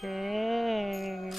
take.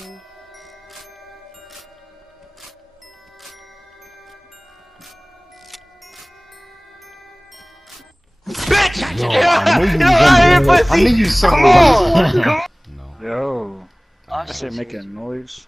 Bitch! Yo, Yeah, I knew you no, was I gonna- ain't I knew you something Come was- on. No. Yo, Oh, that shit making noise.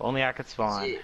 Only I could spawn. Shit.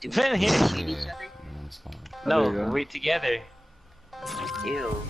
Do we Finn here. hit each other? No, it's fine. No, There you go. we together. Ew.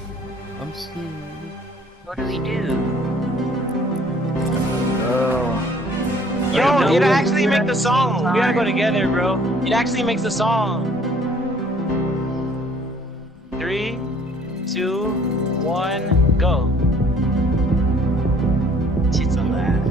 I'm scared. What do we do? Yo, no, it we- actually make the song. We gotta go together, bro. It actually makes the song. Three, two, one, go. Shit's a laugh.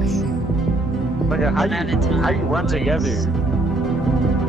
look at how One at a you time, how you run together.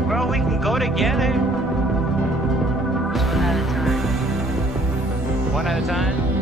Bro, we can go together. One at a time. One at a time.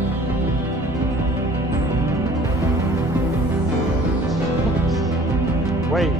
Wait.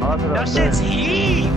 That's what No I'm shit's heat.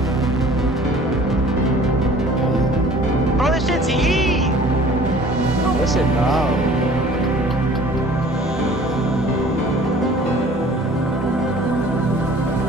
Bro, this shit's heat. That shit loud.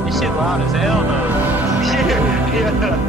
This shit loud as hell though. yeah.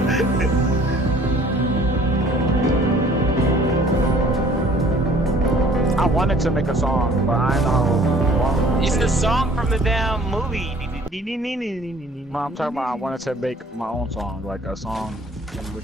I wanted to make a song, but I know. It's the song from the damn movie. No, I'm talking about I wanted to make my own song, like a song.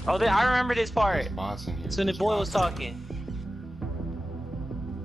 Oh, then I remember this part. There's bots. So the boy was bots. talking.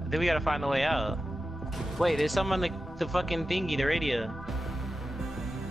Then we gotta find the way out. Wait, there's someone on the, the fucking thingy, the radio.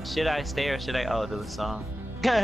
Should I stay or should I? Oh, do the song. Did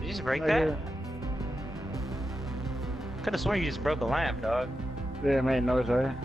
you just break that? Could have sworn you just broke a lamp, dog. Yeah, it made noise, right?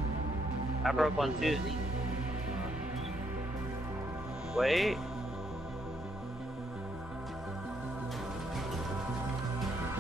I broke one too. Wait.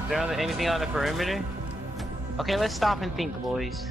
Is there anything on the perimeter? Okay, let's stop and think, boys.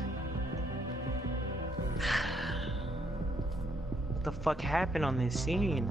What the fuck happened on this scene?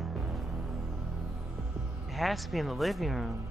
It has to be in the living room.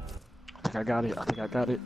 I think I got it. I think I got it.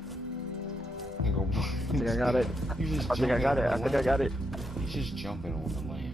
You go- I think I got it. I think I got it. I think I got it. He's just jumping on the land.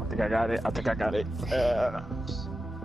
I think I got it. I think I got it. Uh,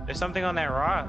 There's something on that rock.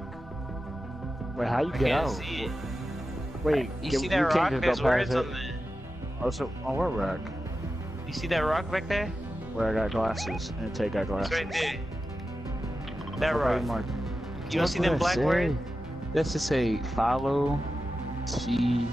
wait, how you I get can't out? see it. Wait, You you, see that can't rock? There's go past words on it. the. Oh, on what rock? You see that rock back there? Where I got glasses and take got It's glasses. right there. That Okay, rock. Mark. You don't see them black words? Let's just say follow. She.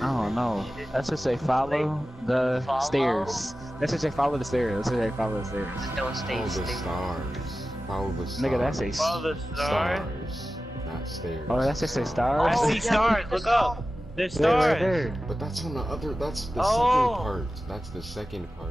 Wait, I don't know. Let's just say follow the Follow? stairs. Let's just say follow the stairs. Let's just say follow the stairs. Don't stay Follow the still. stars. Follow the stars. Nigga, that's a Follow the star. stars, not stairs. Oh, that's just a I stars. Oh, see stars. Look up. There's There, right stars. there. But that's on the other. That's the Oh. second part. That's the second part.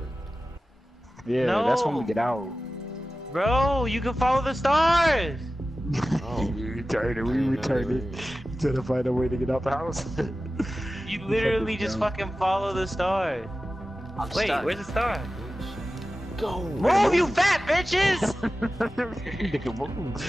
Yeah, that's when we get out. Bro, you can follow the stars. Oh. we returned it. We didn't returned it. Trying to find a way to get out the house. You literally just dumb. fucking follow the star. I'm Wait, stuck. where's the star? Go. Move, you fat bitches! nigga, move.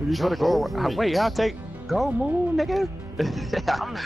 You Jump gotta go. over. Wait, I'll take. Go, move, nigga. I'm,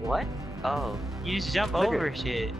What? Oh. you just jump Nigga. over shit.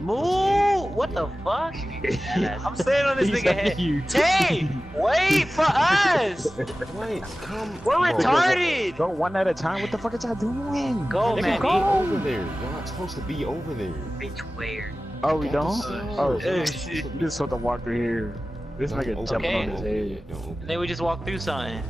Move! What the fuck? I'm staying on this He's nigga head. you. Tay, wait for us! Wait, come. We're Bro, retarded! Go one at a time. What the fuck is y'all doing? Go, Nigga, man. Go. over there. You're not supposed to be over there. Bitch, where? Oh, we Got don't. Oh, You're not Eh, supposed shit. to you be- just saw the walker here. This Don't nigga open jumping Okay. on it, his head. it, don't open And then we just walk through something.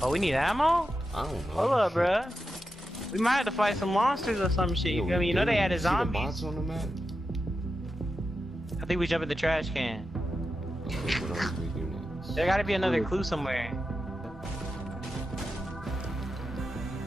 Oh, we need ammo? I don't know. Hold up, bruh. We might have to fight some monsters or some shit. You Yo, feel me? You know they didn't added see the on the map? I think we jump in the trash can. Okay, what else we do next? There gotta be another Ooh. clue somewhere.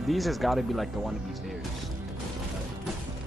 These has got to be like the one of these stairs.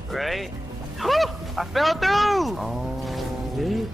Right? I fell through! Oh.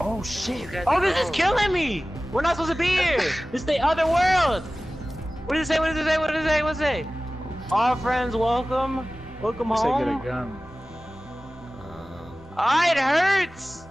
Oh shit. Oh, this is killing me! We're not supposed to be here! this is the other world! What does it say? What does it say? What does it say? What does it say? All friends welcome. Welcome Say get a gun. Uh, Ah, it hurts!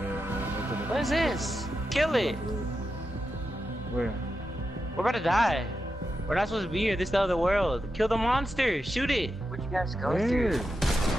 Yeah, What is this? Kill it. Where? We're about to die. We're not supposed to be here. This is the other world. Kill the monster. Shoot it. Where'd you guys go Where? through?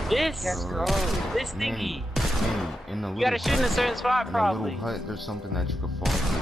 This. Yes, go. This thingy. man, in the You gotta little shoot in a certain spot, in probably. the little hut, there's something that you can fall through.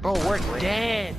Bro, we're dead.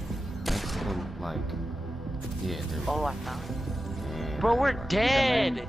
Next to the, like, yeah, there's. Oh, I found it. man, Bro, we're like, dead.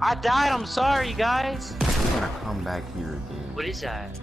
I died. I'm sorry, guys. We're gonna come back here again. What is that?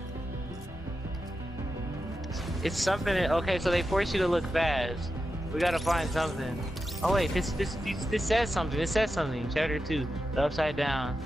It's something. That, okay, so they force you to look fast. We gotta find something. Oh wait, this this this, this says something. This says something. Chapter two, the upside down.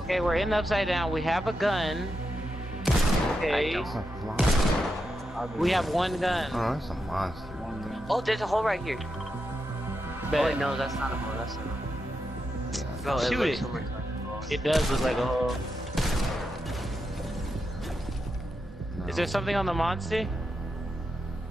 Okay, we're in the upside down. We have a gun. Okay, It's a fly. we have one gun. Oh, it's a monster. Oh, there's a hole right here. Oh, wait, no, that's not a hole. That's a hole. Yeah. Bro, Shoot looks it. so like a hole. It does look like a hole. Is there something on the monster?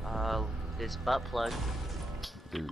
Uh, this butt plug. Dude.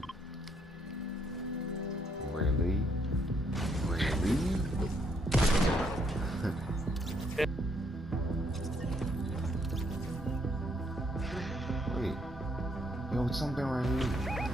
Yo, it's something right here.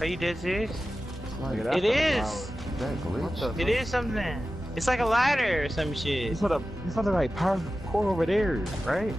Are you dead serious? It's like, Nigga, that's It a is. is that glitch? It is something. It's like a ladder or some shit. It's not a, it's not a like power core over there, right?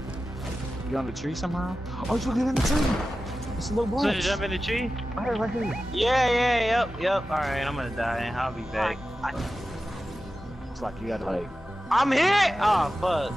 You on the tree somehow? Oh, you get in the tree. It's a little So branch. to jump in the tree? Right right here. Yeah, yeah, yep, yep. All right, I'm gonna die. And I'll be back. It's like you gotta like. I'm hit. Oh fuck.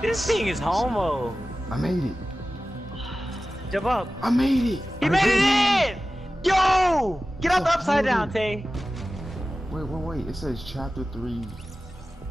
This thing is homo. I made it. Jump up. I made it. He I made did it in. Yo, get out the upside down, dude. Tay. Wait, wait, wait. It says chapter three.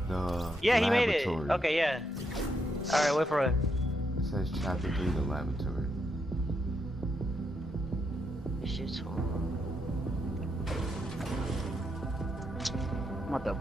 The Yeah, he made it. Okay, yeah. All right, wait for it. It says chapter three, the laboratory. This shit's hole. What the?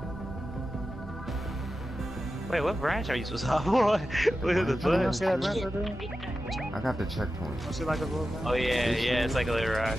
Wait, what branch are you supposed to hop on? What the You see that branch right there? I got the checkpoint. You see like a little branch? Oh yeah, yeah, it's like a little rock.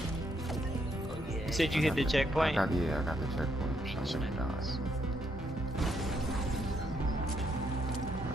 Oh, yeah. You said you hit the I checkpoint. got yeah, I got the checkpoint. I'm gonna die.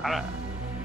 I, don't,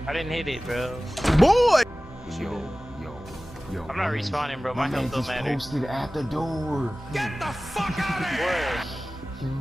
I didn't hit it, bro. Boy! Yo, yo, yo. I'm not my man- respawning, bro. My man health don't just matter. posted at the door. Where? Yo.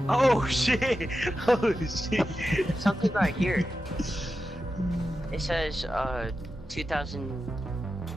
Oh shit! Oh shit! Something right here. It says, uh, 2000.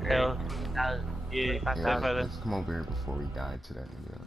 Hell. 2000 Yeah, Yeah, let's, come over here before we die to that nigga.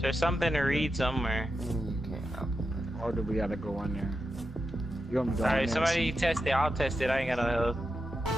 There's something to read somewhere. Man, you can't hop on Or do we gotta go in there? You want me to go Alright, somebody and test it. I'll test it. I ain't got no health. that.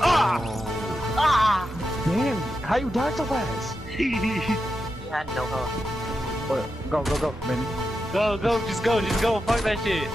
Ah! Oh, Ah! Damn, how you died so fast? You had no health. Wait, go, go, go, Benny. Go, go, just go, just go. Fuck that shit.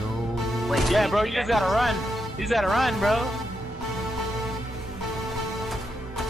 yo. Wait, Yeah, bro, you just gotta run. You just gotta run, bro.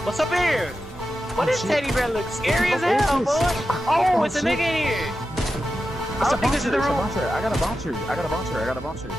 What's up here? What Oh, this shit. teddy bear look scary as hell, is boy. Oh, Oh, it's a nigga in here. It's I a don't think this is bouncer, the it's a room. bouncer. I got a bouncer. I got a bouncer. I got a bouncer.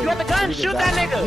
You have the gun. Shoot that nigga.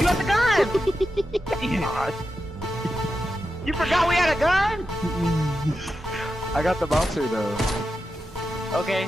You have the gun. you forgot we had a gun? I got the bouncer though. Okay.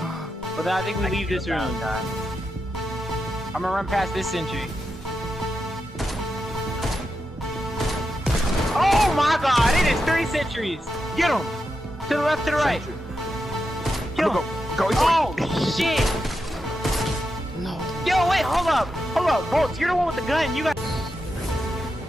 But then I think we leave this room. I'm gonna run past this sentry. Oh my god, it is three sentries. Get him. To the left, to the right. Kill him. Go, go. Oh shit. No. Yo, wait, hold up. Hold up. Boltz, you're the one with the gun. You got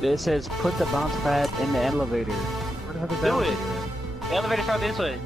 It says put the bounce pad in the elevator. Where the heck is Do that it. elevator the elevator start this way.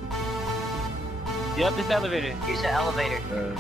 Yep, this elevator. Use the elevator. Uh,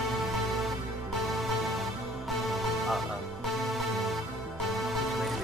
Uh-oh.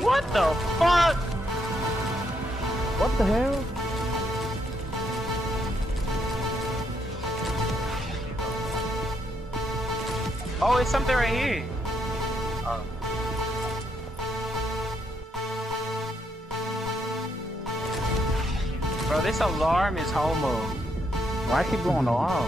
What the fuck? what the hell? Oh, it's something right here. Oh. Bro, this alarm is homo. Why I keep going off?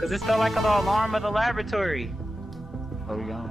Cause it's still like the alarm of the laboratory. Where we going?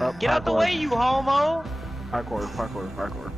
Up, Get out the way, you homo! Parkour, parkour, parkour.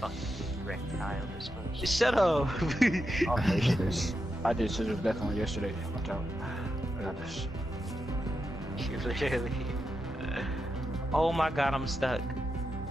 Fucking reptile this one. Just shut up. I hate this. I did scissors definitely yesterday. Watch out. I got this. Literally. Oh my god, I'm stuck.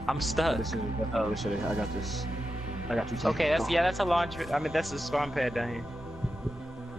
I'm stuck. This is Oh. this is I got this. I got you. Tay. Okay, that's yeah, that's a launch. I mean, that's a spawn pad down here.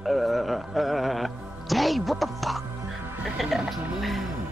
Uh, uh, uh, Tay, what the fuck? What you mean?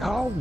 Go.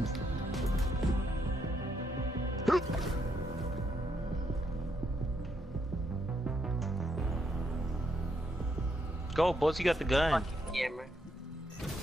Go, boss, you got the gun. Fucking camera.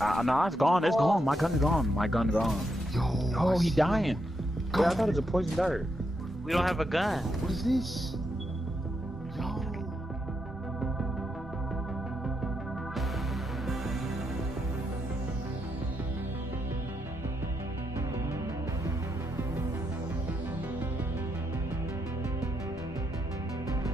Uh, nah, it's gone. It's gone. My gun's gone. My gun gone. Yo. Oh, I he dying. you. Yeah, I thought it was a poison dart. We don't have a gun. What is this?